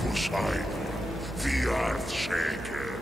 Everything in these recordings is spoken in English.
Poseidon, the Earthshaker,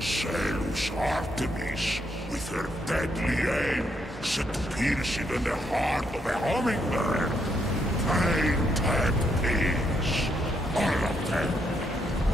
Selus Artemis, with her deadly aim set to pierce the heart of a hummingbird. Painted pigs, all of them.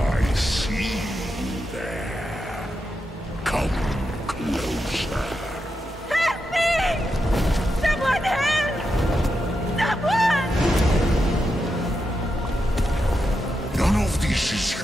I see you there.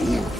Fault.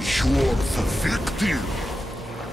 You're the victim.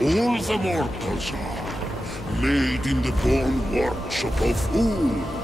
All the mortals are. Made in the bone workshop of fools.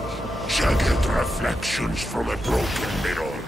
Jagged reflections from a broken mirror.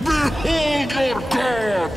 Behold your god!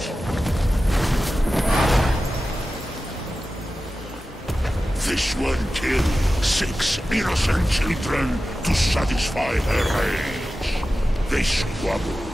This one killed six innocent children to satisfy her rage. They squabble,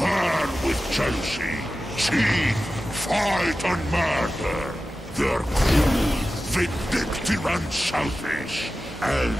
burn with jealousy, cheat, fight and murder. They're cruel, vindictive and selfish. And,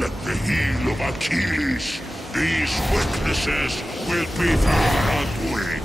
like the heel of Achilles, these weaknesses will be their undoing.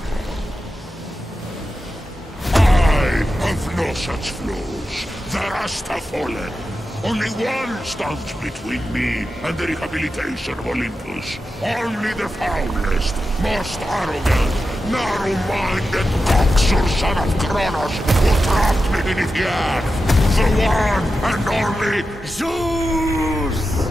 I have no such flaws. The rest have fallen. Only one stands between me and the rehabilitation of Olympus. Only the foulest, most arrogant, narrow-minded coxer son of Kronos who trapped me beneath the earth. The one and only Zeus!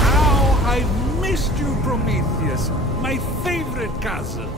How I've missed you, Prometheus, my favorite cousin.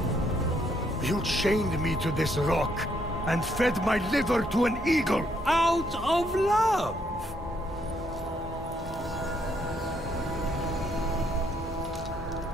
You chained me to this rock and fed my liver to an eagle. Out of love.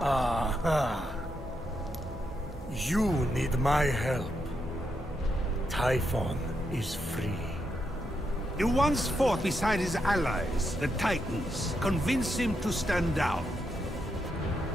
Aha. You need my help. Typhon is free. You once fought beside his allies, the Titans. Convince him to stand down.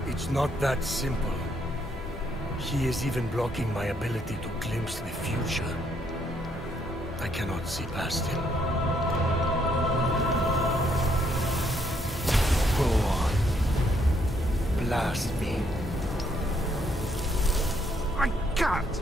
It's not that simple. He is even blocking my ability to glimpse the future. I cannot see past him. Go on. Blast me. I can't.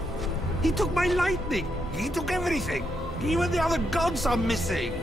He took my lightning. He took everything. Even the other gods are missing.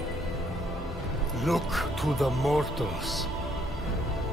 Look to the mortals.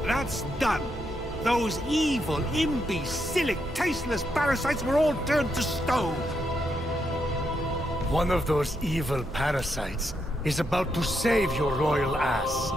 That's done. Those evil, imbecilic, tasteless parasites were all turned to stone. One of those evil parasites is about to save your royal ass.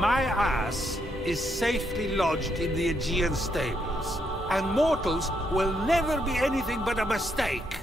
My ass is safely lodged in the Augean stables, and mortals will never be anything but a mistake.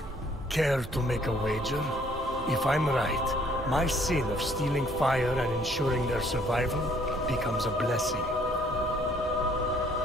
Care to make a wager? If I'm right, my sin of stealing fire and ensuring their survival becomes a blessing.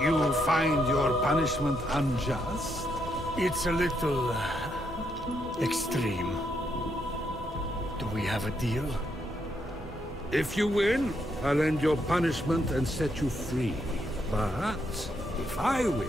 You find your punishment unjust? It's a little... uh, extreme. Do we have a deal? If you win, I'll end your punishment and set you free. But if I win,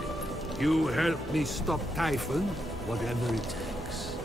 you help me stop Typhon, whatever it takes.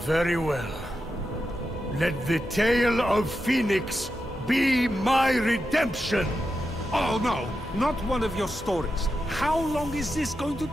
Very well. Let the tale of Fenyx be my redemption! Oh no, not one of your stories. How long is this going to...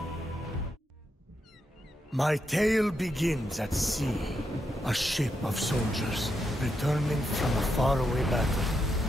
My tale begins at sea. A ship of soldiers returning from a faraway battle.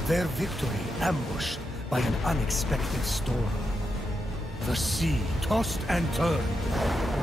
Their victory ambushed by an unexpected storm. The sea tossed and turned.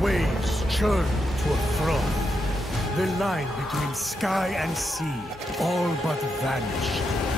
Waves churned to a froth. The line between sky and sea all but vanished.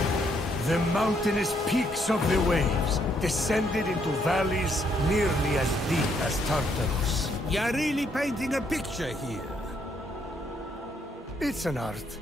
The mountainous peaks of the waves descended into valleys nearly as deep as Tartarus. You're really painting a picture here. It's an art.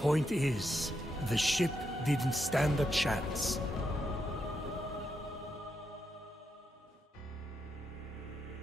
Point is, the ship didn't stand a chance.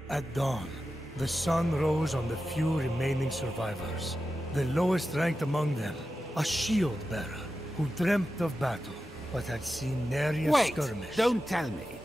At dawn, the sun rose on the few remaining survivors. The lowest ranked among them, a shield bearer who dreamt of battle, but had seen nary a Wait, skirmish. Don't tell me.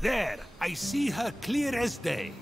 There, I see her clear as day.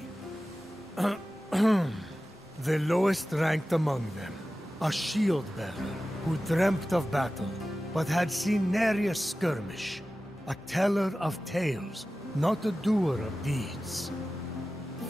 The lowest ranked among them, a shield bearer who dreamt of battle, but had seen nary a skirmish. A teller of tales, not a doer of deeds.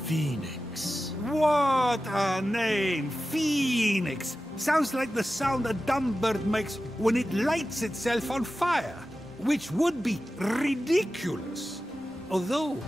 Fenyx. What a name! Fenyx! Sounds like the sound a dumb bird makes when it lights itself on fire, which would be ridiculous. Although,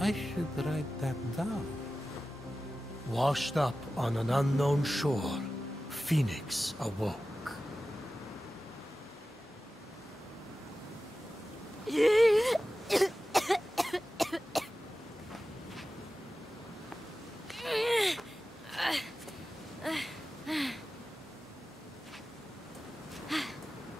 I should write that down. Washed up on an unknown shore, Fenyx awoke.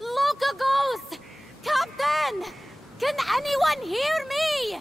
Lochagos! Captain! Can anyone hear me?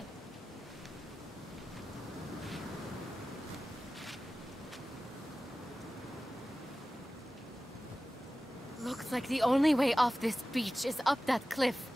Looks like the only way off this beach is up that cliff.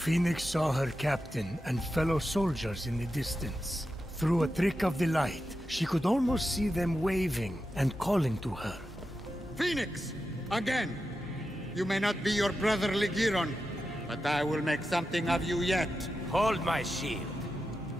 Fenyx saw her captain and fellow soldiers in the distance. Through a trick of the light, she could almost see them waving and calling to her. Fenyx! Again! You may not be your brother Ligyron, but I will make something of you yet. Hold my shield.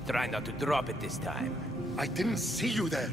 Try not to drop it this time. I didn't see you there.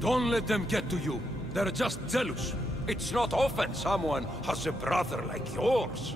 Don't let them get to you. They're just jealous. It's not often someone has a brother like yours.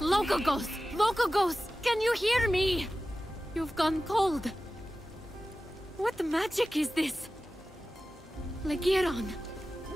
Lochagos! Local Ghost! Can you hear me? You've gone cold. What magic is this? Ligyron!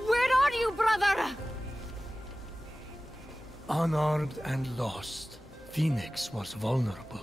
Where are you, brother? Unarmed and lost, Fenyx was vulnerable.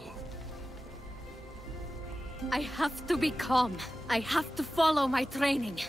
I have to be calm. I have to follow my training.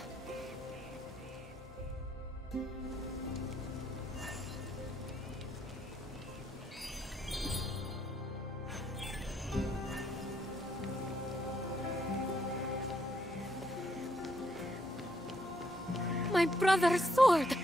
brother's sword!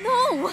No!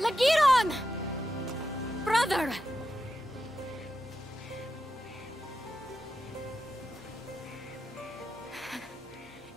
Ligyron! Brother!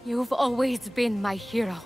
You've always been my hero,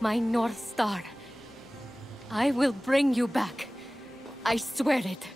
my North Star. I will bring you back. I swear it.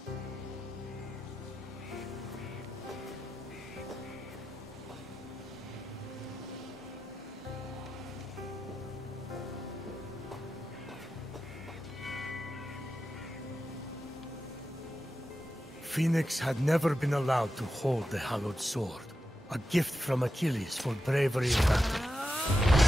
Fenyx had never been allowed to hold the hallowed sword. A gift from Achilles for bravery in battle.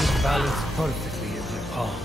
It balanced perfectly in her palm,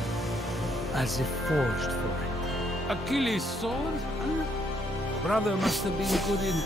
as if forged for it. Achilles' sword? Huh? Brother must have been good in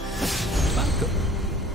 battle.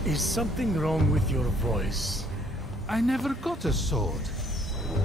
Is something wrong with your voice? I never got a sword.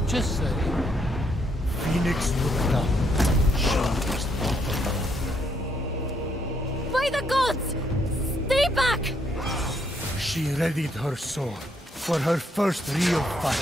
Just saying. Fenyx By the gods! Stay back! She readied her sword for her first real fight.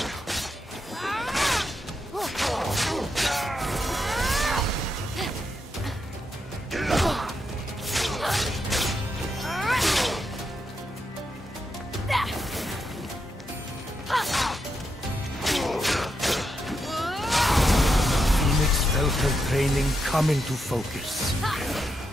Fenyx felt her training come into focus.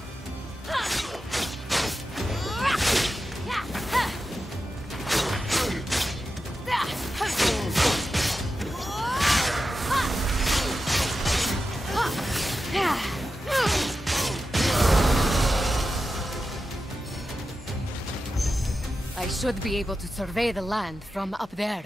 Be able to survey the land from up there.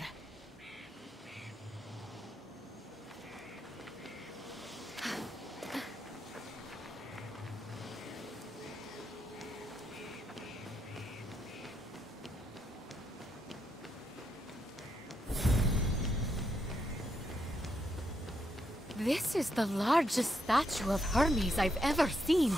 This is the largest statue of Hermes I've ever seen.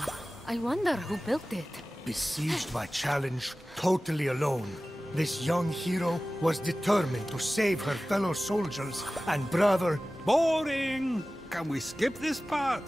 I wonder who built it. Besieged by challenge, totally alone, this young hero was determined to save her fellow soldiers and brother. Boring! Can we skip this part?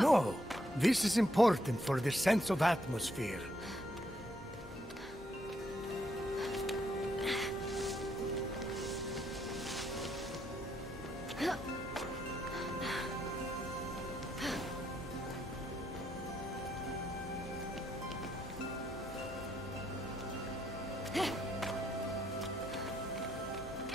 No, this is important for the sense of atmosphere.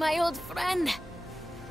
My old friend.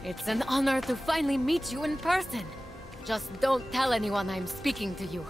It's an honor to finally meet you in person. Just don't tell anyone I'm speaking to you.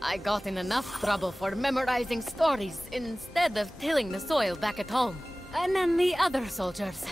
I got in enough trouble for memorizing stories instead of tilling the soil back at home. And then the other soldiers.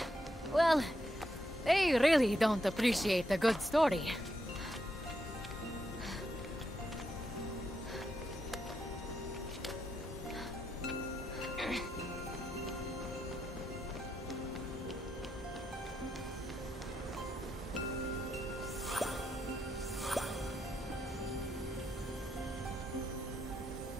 Well, they really don't appreciate a good story.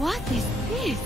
What is this?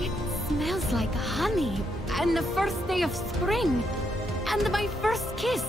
It smells like honey, and the first day of spring, and my first kiss,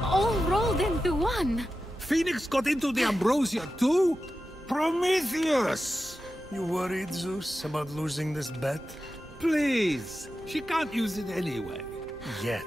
all rolled into one. Fenyx got into the ambrosia too? Prometheus! You worried, Zeus, about losing this bet? Please! She can't use it anyway. Yet.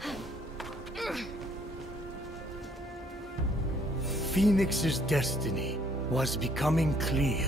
Fenyx's destiny was becoming clear.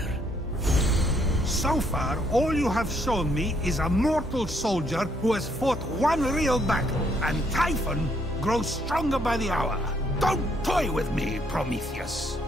So far, all you have shown me is a mortal soldier who has fought one real battle, and Typhon grows stronger by the hour. Don't toy with me, Prometheus!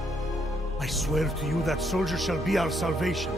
I swear to you that soldier shall be our salvation.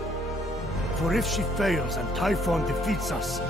For if she fails and Typhon defeats us,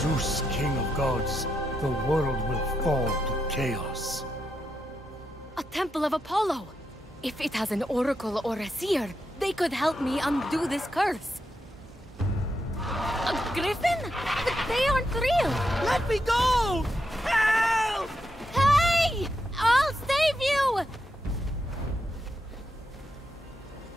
Zeus, king of gods, the world will fall to chaos. A temple of Apollo. If it has an oracle or a seer, they could help me undo this curse. Uh, griffin? But they aren't real! Let me go! Help! Hey! I'll save you!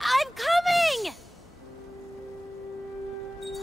I'm coming!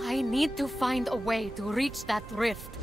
I need to find a way to reach that rift.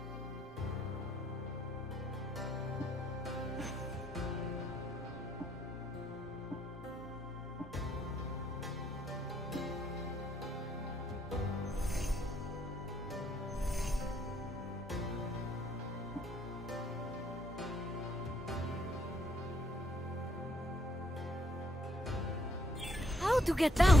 To get down?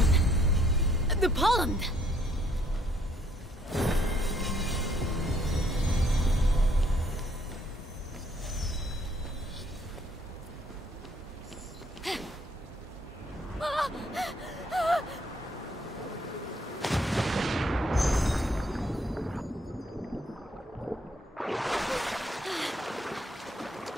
The pond!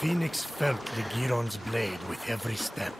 Fenyx felt the Giron's blade with every step.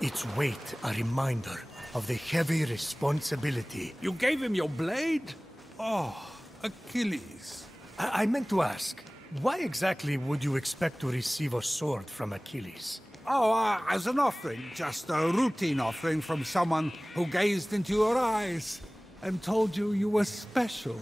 Its weight a reminder of the heavy responsibility. You gave him your blade? Oh, Achilles. I, I meant to ask, why exactly would you expect to receive a sword from Achilles? Oh, uh, as an offering, just a routine offering from someone who gazed into your eyes and told you you were special.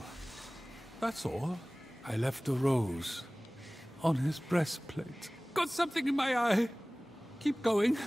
That's all. I left a rose on his breastplate. Got something in my eye. Keep going.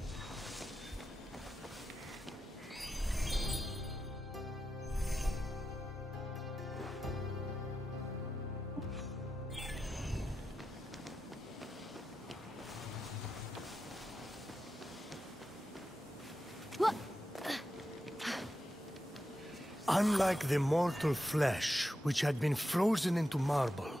Unlike the mortal flesh, which had been frozen into marble,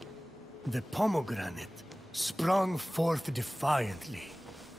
the pomegranate sprung forth defiantly,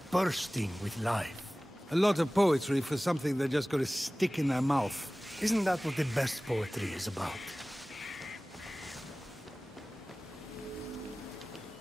bursting with life. A lot of poetry for something they're just going to stick in their mouth. Isn't that what the best poetry is about?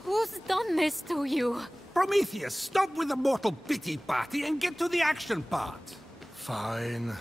Who's done this to you? Prometheus, stop with the mortal pity party and get to the action part. Fine.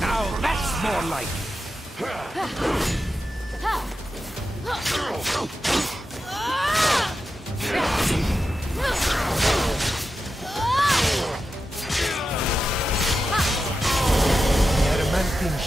Now that's more like it.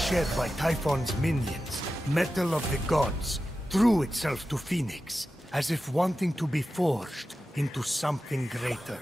Shed by Typhon's minions, metal of the gods, threw itself to Fenyx, as if wanting to be forged into something greater.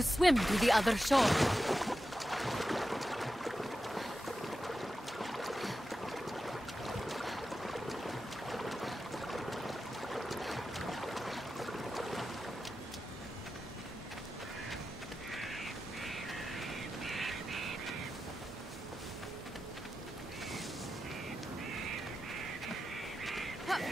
To swim to the other shore.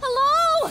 Hello?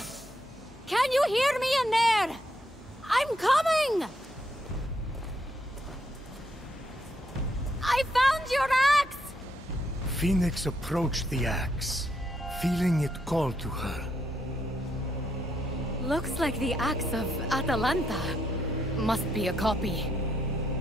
Can you hear me in there? I'm coming! I found your axe! Fenyx approached the axe, feeling it call to her. Looks like the axe of Atalanta. Must be a copy.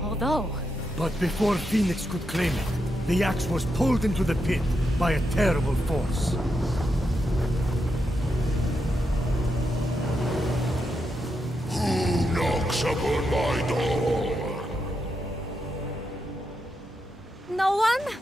Although, But before Fenyx could claim it, the axe was pulled into the pit by a terrible force. Knocks upon my door? no one?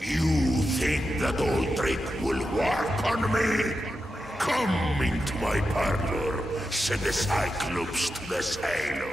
You think that old trick will work on me? Come into my parlor, said the Cyclops to the sailor.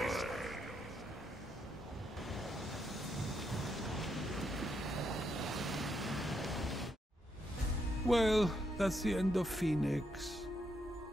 Well, that's the end of Fenyx.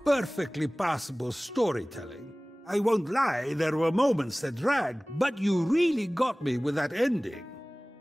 Perfectly passable storytelling. I won't lie, there were moments that dragged, but you really got me with that ending.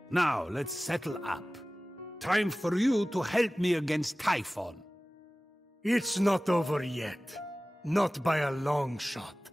Now, let's settle up. Time for you to help me against Typhon. It's not over yet. Not by a long shot.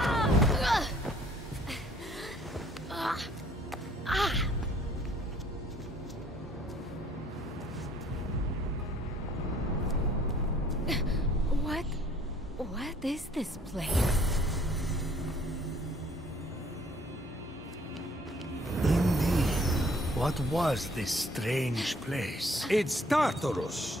Was this strange place? It's Tartarus.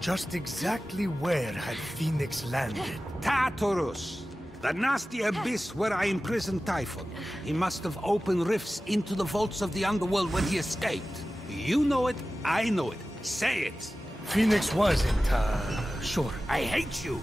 Just exactly where had Fenyx landed? Tartarus! The nasty abyss where I imprisoned Typhon. He must have opened rifts into the vaults of the underworld when he escaped. You know it, I know it. Say it! Fenyx wasn't, uh, sure. I hate you!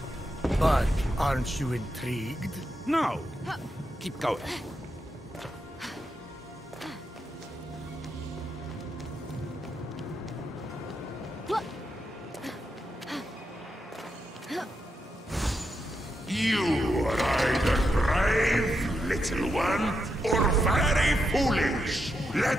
But aren't you intrigued? No! Keep going.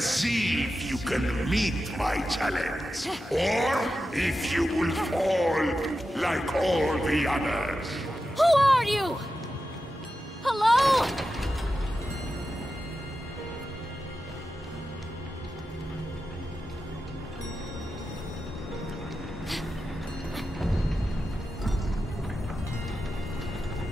Let's see if you can meet my challenge, or if you will fall like all the others.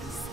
Wings.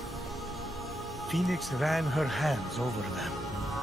Fenyx ran her hands over them,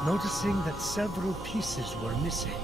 noticing that several pieces were missing,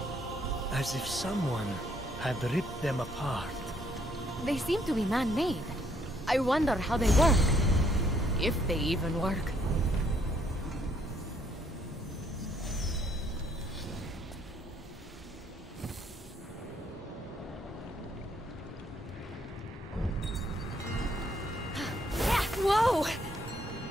as if someone had ripped them apart. They seem to be man-made. I wonder how they work. If they even work.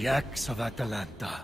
The axe of Atalanta,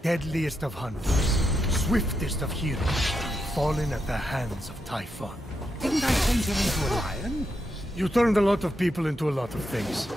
deadliest of hunters, swiftest of heroes, fallen at the hands of Typhon. Didn't I change him into a lion? You turned a lot of people into a lot of things.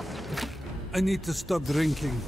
I need to stop drinking.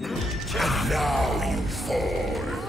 And now you fall.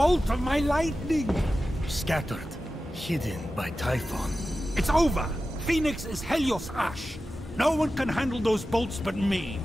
Bolt of my lightning! Scattered, hidden by Typhon. It's over! Fenyx is Helios Ash! No one can handle those bolts but me!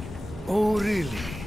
Oh, really?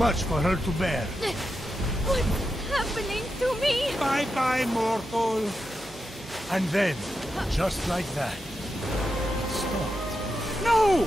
Much for her to bear. What's happening to me? Bye-bye, mortal! And then, just like that, it stopped. No!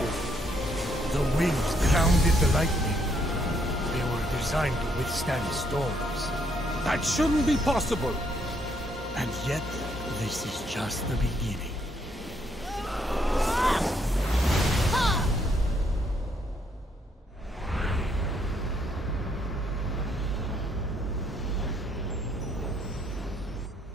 The wings grounded the lightning. They were designed to withstand storms. That shouldn't be possible! And yet, this is just the beginning.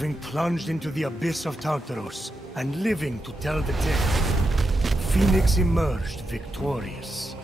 Having plunged into the abyss of Tartaros and living to tell the tale, Fenyx emerged victorious.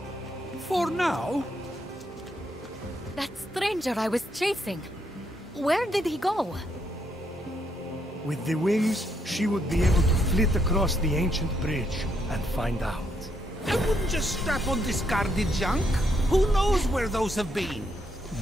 For now? That stranger I was chasing. Where did he go? With the wings, she would be able to flit across the ancient bridge and find out. I wouldn't just strap on discarded junk. Who knows where those have been?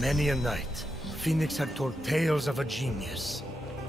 Many a night, Fenyx had told tales of a genius,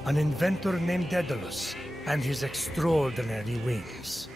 an inventor named Daedalus, and his extraordinary wings.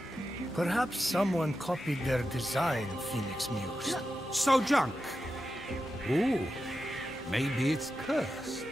Perhaps someone copied their design, Fenyx mused. So junk. Ooh, maybe it's cursed.